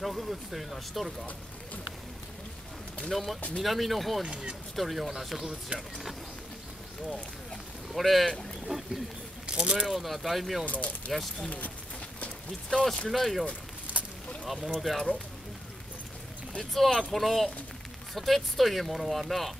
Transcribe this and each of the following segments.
植物というのはしとるか？南の方に来とるような植物じゃろ。もうこれこのような大名の屋敷に見つかわしくないようなものであろう。実はこのソテツというものはな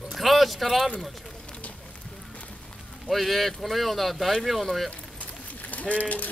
昔からあるのじゃ。おいでこのような大名の庭園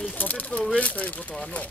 にソテツを植えるということはのこ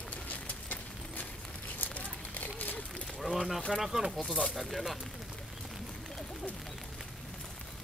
れはなかなかのことだったんじゃな。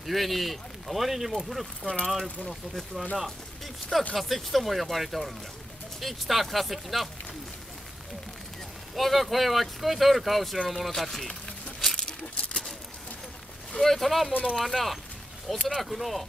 故にあまりにも古くからあるこのソテツはな生きた化石とも呼ばれておるんだ。生きた化石な。我が声は聞こえておるか後ろの者たち。聞こえとらん者はなおそらくのお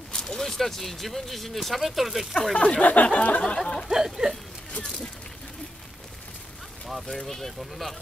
主たち自分自身で喋っとるで聞こえるんじゃ。まあということでこのな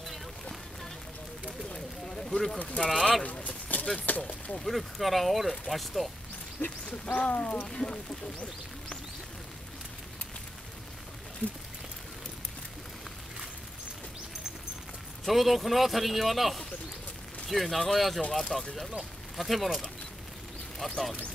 古くからあるソテツと古くからおるわしと。ちょうどこの辺りにはな旧名古屋城があったわけじゃの。建物があったわけじゃ。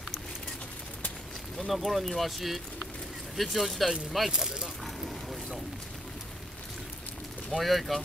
そんな頃にわし劇場時代に参ったでな。こういうの。もうよいか。映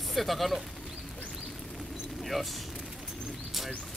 せたかのよし参る